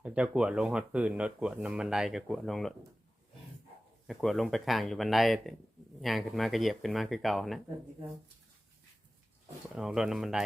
เขาเจะกวดลงฮอดพื้นรถกวดนำบันไดก็กวดลงรถก็กวดลงไปข้างอยู่บันไดย่างขึ้นมาก็เหยียบขึ้นมาคือเก่านะเกิดอีกแล้วกวดออกรถนำบันได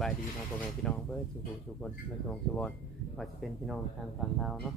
บายดีน้องพ่อแม่พี่น้องเพื่อสุขสุขคนมาส่งสุวรรณว่าจะเป็นพี่น้องทางฝั่งลาวเนาะ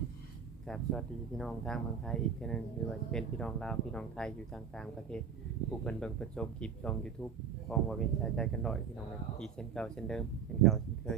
ครับสวัสดีพี่น้องทางเมืองไทยอีกเท่านึงหรือว่าจะเป็นพี่น้องลาวพี่น้องไทยอยู่ทางต่างประเทศผู้คนเบิ่งประชมคลิปช่อง YouTube ของว่าเป็นชายใจกันดอยพี่น้องเลยอีเช่นเก่าเช่นเดิมเช่นเก่าเช่นเคย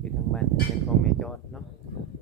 อยู่ทางบ้านทางเงินของแม่จอดเนาะ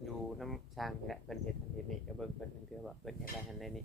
อยู่น้ำช้างนี่แหละเพิ่นเฮ็ดทันเฮ็ดนี่ก็เบิ่งเพิ่นเถื่อว่าเพิ่นเฮ็ดได้ทันได้นี่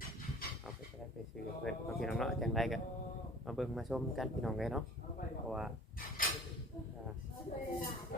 เอาไปก็ได้ไปซื้อเพิ่นเอาพี่น้องเนาะจังไดก็มาเบิ่งมาชมกันพี่น้องเลยเนาะเพราะว่า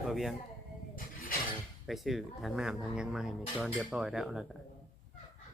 บ่เวียงอ่าไปซื้อทางน้ำทางหยังมาให้แม่จอนเรียบร้อยแล้วแล้วก็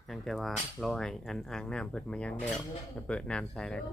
ยังแต่ว่ารอให้อันอ่างน้ำเปิดมายังแล้วจะเปิดน้ำใส่แล้ว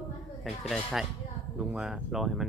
จังจะได้ใส่ลุงว่ารอให้มัน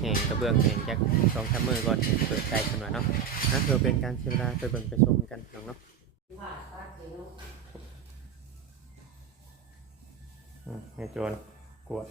แห้งกระเบื้องแห้งจากสองสามมือก่อนถึงเปิดใส่กันหน่อยเนาะนั่นคือเป็นการเสียเวลาไปเบิ่งไปชมกันน้องเนาะอืมแม่จนกวด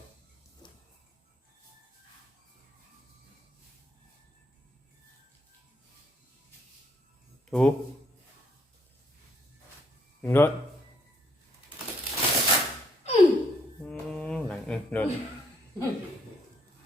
ถูกหนึ่งรถอืมหลังอืมโดน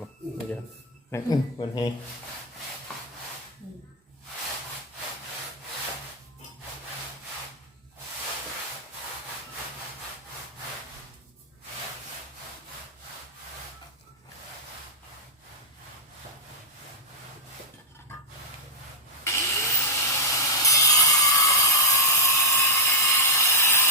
บอกไม่เยอะหลังอืมบนเฮ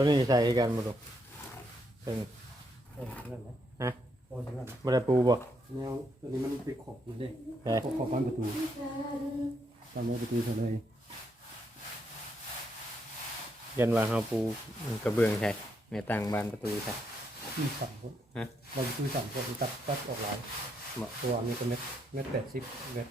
ตัวนี้ใส่กันหมดลูกเป็นเออนั่นแหละฮะโอ้ยนั่นแหละบไดปูบ่แนวตัวนี้มันเป็นขอบมันเด้แต่ขอบขอบบ้านประตูตามประตูเฉยเลยยันว่าเฮาปูกระเบื้องใช่ในต่างบานประตูใช่มีสามคนฮะบางประตูสามคนตัดตัดออกหลายเหมาะตัวมีก็เม็ดเม็ดแปดสิบเม็ด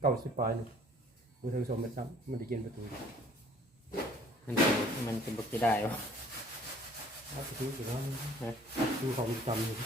เก้าสิบปลายหนึ่งมือถือสองเม็ดซ้ำมันได้กินประตู มันจะมันจะบกได้บ่เอาประตูอยู่แล้วฮะดูของจำอยู่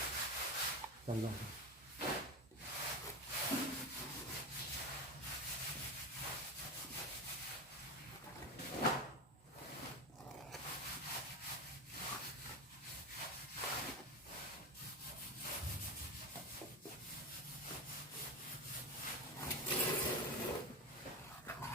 จำได้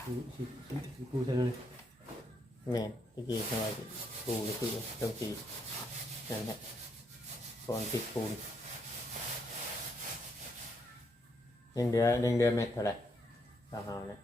สีสีสีสีปูใช่ไหม แมนตะกี้ทำไมปูก็คือตรงสีนั่นแหละก่อนติดปูนยังเดือยังเดือเม็ดเท่าไหร่สาวเฮาเนี่ย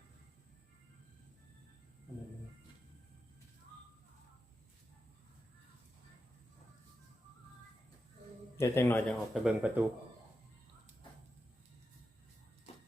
เดี๋ยวจังหน่อยจะออกไปเบิ่งประตู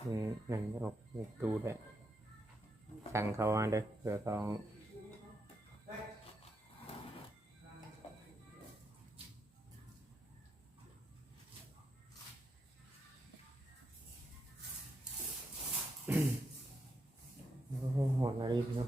อืมนั่นออกประตูแหละสั่งเขามาเด้อเผื่อต้อง โอ้โหหอนอะไรเนา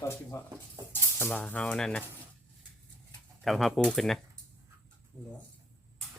ก็คิดว่าทำว่าเฮานั่นนะกับเฮาปูขึ้นนะเหลือ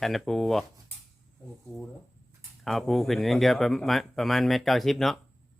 กันนะปูบ่เอาปูแล้วเอาปูขึ้นยังเดือประมาณประมาณเมตรเก้าสิบเนาะ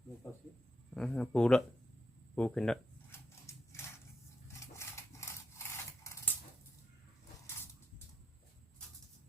แล้วก็คิดอื้อหือปูด้วยปูขึ้นด้วย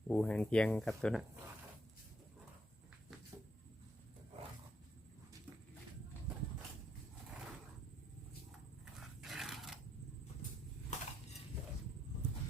ปูแหนเพียงกับตัวนั้น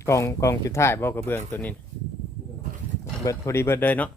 กองกองจุดท้ายบ่กระเบื้องตัวนี้ เบิดพอดีเบิดเลยเนาะ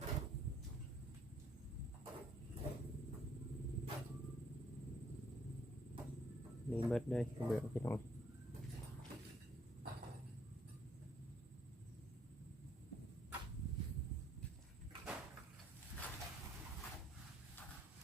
นี่เบิดเลยกระเบื้องพี่น้อง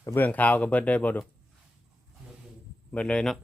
กระเบื้องขาวกระเบิดเลยบ่ดูเบิดเลยเนาะ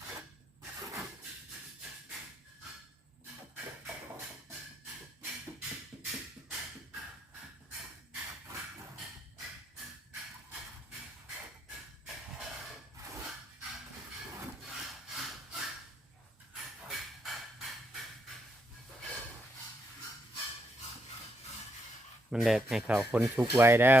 มันแดดให้เขาคนชุกไว้แล้ว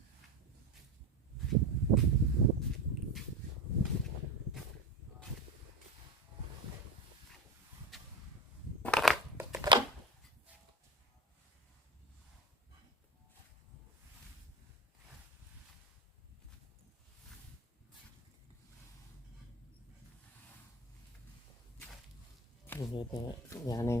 บัดโอเคแต่ยาหนึ่ง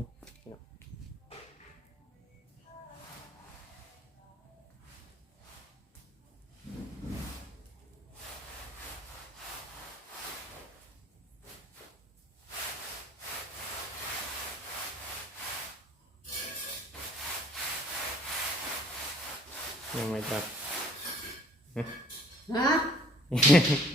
ยังไ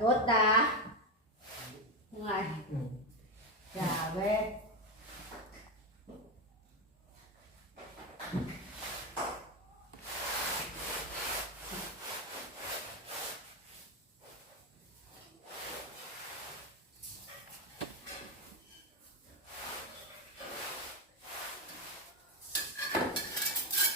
ม่จบฮะมันยัง คือเฮ็ดเอาดูนั่นอยู่ อืมจากรถดายังไงจ่าเว้ย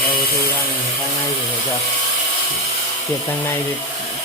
เราดูทางทางในสิเราจะเจ็บทางในสิ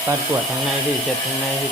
ปัดปวดทางในสิเจ็บทางในสิ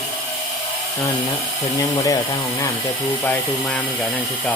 นั่นนะเพิ่นยังบ่ได้เอาทางของน้ำจะทูไปทูมามันก็นั่นคือเก่า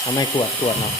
เอาไม่กวดกวดเนาะ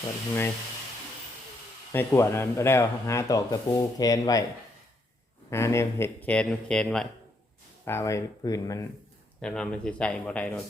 กวดทางในไม่กวดนะแล้วหาตอกตะปูแคนไว้หาเนี่ยเห็ดแคนแคนไว้ปลาไว้พื้นมันแล้วมันสิใส่บ่ได้รถ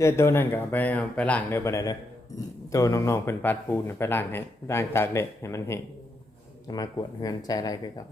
เจ้าตัวนั่นก็เอาไปเอาไปล้างเด้อบ่ได้เลยตัวน้องๆเพิ่นปัดปูนไปล้างให้ล้างตากแดดให้มันแห้งจะมากวดเฮือนใช้อะไรคือครับ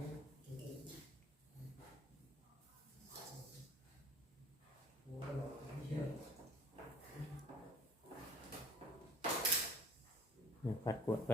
นี่ปัดกวดไป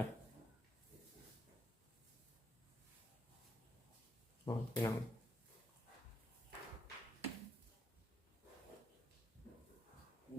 โอ้พี่น้อง เขา จ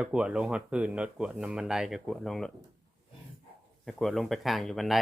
ะกวดลงหอดพื้นรถกวดนำบันไดก็กวดลงรถกวดลงไปข้างอยู่บันได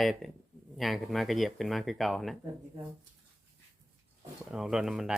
ย่างขึ้นมาก็เหยียบขึ้นมาคือเก่านะกวดออกรถนำบันได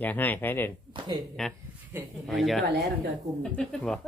อย่าให้ใครเด่นนะโอ้ยน้ำเยอะจอยแล้วน้ำจอยกลุ่มบอก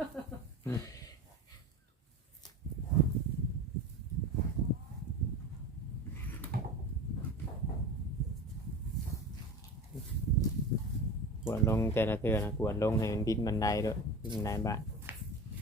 กวดลงแต่ละเทือนะกวดลงให้มันบิดบันไดด้วยบิดบันไดบ้าน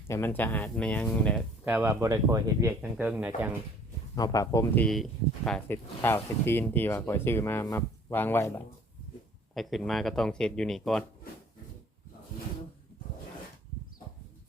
แต่มันจะอาจมายังแต่ก็ว่าบริโภคเห็ดเวียกทั้งเทิงนะจังเอาผ้าพรมที่ผ้าเสร็จเท้าเสร็จตีนที่ว่าคอยซื้อมา มาวางไว้บ้าน ไปขึ้นมาก็ต้องเช็ดอยู่นี่ก่อน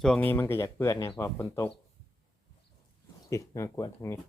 ช่วงนี้มันก็อยากเปื้อนเนี่ยพอฝนตกติดมากวดทางนี้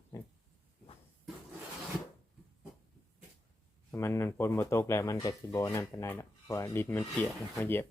มันมันฝนมาตกแล้วมันก็สิบอนั่นเป็นไรละพอดินมันเปียกมาเหยียบ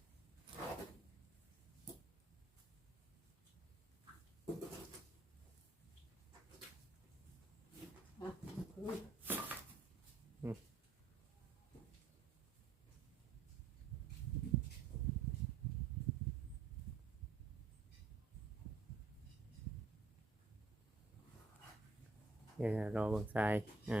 เดี๋ยวรอเบิ่งทรายอ่า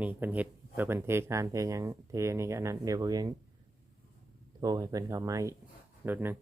นี่เป็นเห็ดเพื่อเป็นเทคานเทหยังเทอันนี่ก็อันนั้นเดี๋ยวผมยังโทรให้เพิ่นเข้ามาอีกโดดหนึง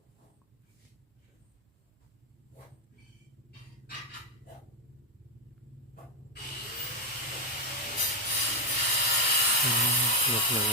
อืมเด็กหนึ่ง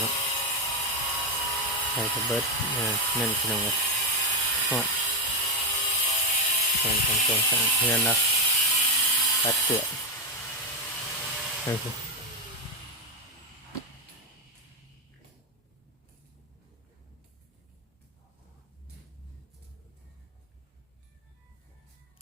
ใส่กระเบิดอ่านั่นพี่น้องเลยฮอดการทำความสะอาดเพื่อนแล้ว ตัดเกลือเออ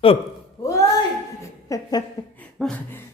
เออเฮ้ย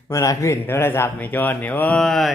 เมื่อไหรขึ้นโทรศัพท์ไม่จอนเนี่ยโอ้ย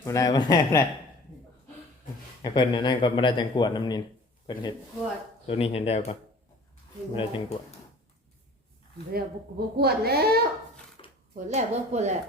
เมื่อไหรเมื่อไหรเมื่อไหรให้เพิ่นน่ะนั่นก่อนเมื่อไหรจังกวดน้ำนินเพิ่นเห็ดปวดตัวนี้เห็นแล้วก่อนเมื่อไหรจังกวดเรียกบุกวดแล้ว ปวดแล้วเบิ่งปวดแล้ว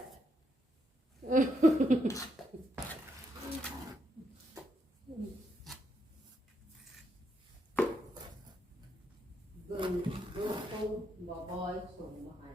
เบิ่งดูตู้บ่บอยส่งมาให้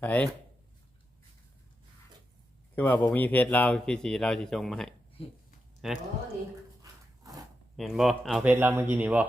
ไผคือว่าบ่มีเพจเราคือสิเราสิส่งมาให้โอ้นี่เห็นบ่เอาเพจเราเมื่อกี้นี่บ่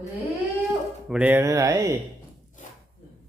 บ่เร็วบ่เร็วเท่าไหร่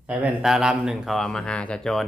ใช้แว่นตาลำหนึ่งเขาเอามาหาชาจร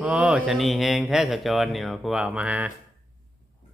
โอ้ชะนีแฮงแท้ชาจรนี่ว่าผู้เอามาหา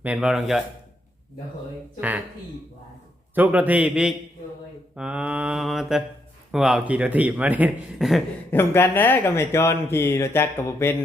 แม่นบ่น้องจ้อย โดยชุกอะ ทีบว่าทุกนาทีบิ๊กโดยอ๋อเตะว้าวขี่รถถีบมาเนี่ย ทำกันนะกับแม่จอนขี่รถจักรกับบุเป็น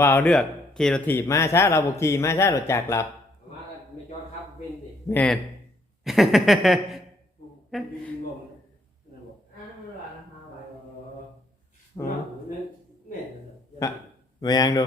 ว้าวเลือกขี่รถถีบมาช้าเราบุขี่มาช้ารถจักรเรา มากันไม่จอดครับเป็นดิแม่น ไว้อนั่นแม่นมายังดู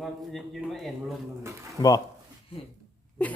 ว่ายืนมาเอ็นมาลมตรงนี้บอก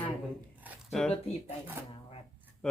นั่งเป็นชุกทีบไปหาวัดเอ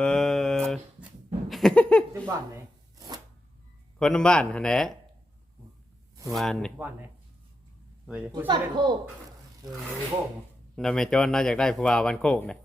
อที่บ้านไหนคนน้ำบ้านหันแหละวานนี่บ้านไหนมาจ้ะที่บ้านโคกเออโค้งเราแม่จอนเราอยากได้ผู้ว่าวันโคกเนี่ย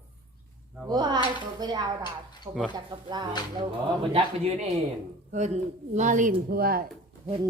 เว้ยเขาก็ได้เอาดาบเขาบ่จักกับเราแล้วอ๋อมันยักไปยืนเองเพิ่นมาลินเพื่อว่าเพิ่น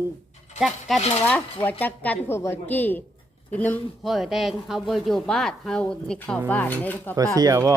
จักกันนะวะหัวจักกันเพื่อบ่กี้คือน้ำหอยแดงเฮาบ่อยู่บ้านเฮานี่เข้าบ้านเลยป้าพอเชียวบ่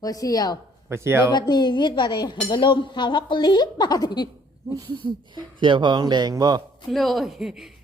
พอเชียวพอเชียวแล้วบัดนี้วิทย์บัดนี้บ่ลมเฮาฮักกะลีดบัดนี้เชียวพองแดงบ่เลย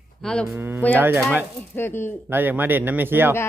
เฮาลงอืมบ่อยากแล้วอยากมาได้เพิ่นเราอยากมาเด่นนะไม่เชียวเพิ่น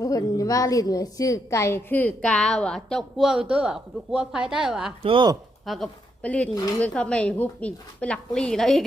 ก็เพิ่นว่าลินว่าชื่อไก่คือกาว่ะเจ้าคั่วอยู่ตัวว่ะไปคั่วภายได้ว่ะโอ้เขาก็ไปลินอยู่เพิ่นเขาไม่ฮุบอีกไปหลักลี่แล้วอีก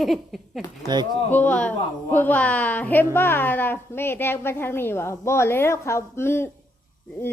ได้เพราะว่าเพราะว่าเห็นว่านะแม่แดงไปทางนี้ว่าบ่แล้วเขามัน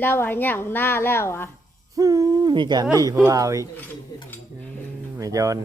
เราว่าอย่างหน้าแล้วอะมีการดีผู้ว่าอีกอืมแม่จอน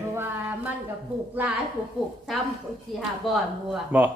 เพราะว่ามันก็ปลูกหลายปลูกปลูกซ้ำปลูกสี่ห้าบ่อนบัวบอก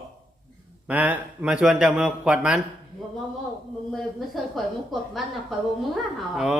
มามาชวนเจ้าเมื่อขวดมันบ่บ่บ่มึงไม่เคยข่อยมึงกดมันน่ะข่อยบ่เมื่อเฮาโอ้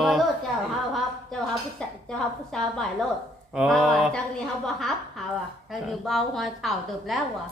เมื่อโลดเจ้าเฮาครับ เจ้าเฮาผู้ชายเจ้าเฮาผู้ชายบ่ายโลดโอ้เฮาอะจังนี้เฮาบ่ฮับเฮาอะจังนี้เบาหอยเข่าเติบแล้วว่ะ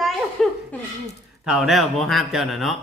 ได้เท่าแล้วโมฮับเจ้าน่ะเนาะ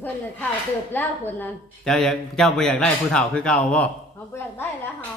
เพิ่นน่ะเข่าเติบแล้วคนนั้นเจ้าอยากเจ้าบ่อยากได้ผู้เฒ่าคือเก่าบ่เฮาบ่อยากได้แล้วเฮา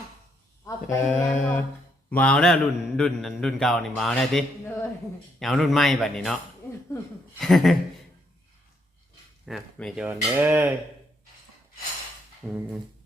เอาไปเอแล้วอเนาะมาเอาแล้วรุ่นรุ่นนั้นรุ่นเก่านี่มาเอาได้ติเลยเอารุ่นใหม่บัดนี้เนาะ อะไม่จนเด้ออืมๆ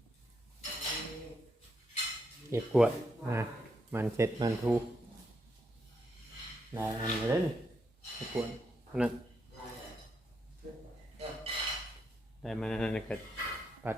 เก็บขวดอะมันเสร็จมันทูได้อันนี้เด้อเก็บขวดเท่านั้น ได้มานั่นนะก็ปัด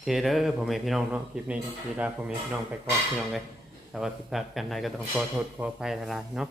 เคเด้อพ่อแม่พี่น้องเนาะคลิปนี้ทีลาพ่อแม่พี่น้องไปก่อนพี่น้องเลยแต่ว่าผิดพลาดกันใดก็ต้องขอโทษขออภัยหลายๆเนาะ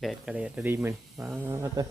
แดดกระเดดกระดีมือว้าวเต้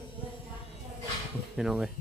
พี่น้องเลย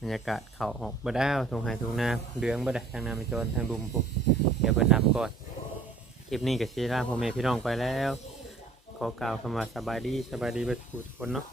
บรรยากาศเขาออกบ่ได้วทงหายทงนาเดืองบ่ได้ทางนาไม่จรทางดุมปุ๊บเดี๋ยวเพิ่นนับก่อนคลิปนี้ก็ชีลาพ่อแม่พี่น้องไปแล้ว ขอกล่าวคำว่าสบายดีสบายดีเบิดทุกคนเนาะ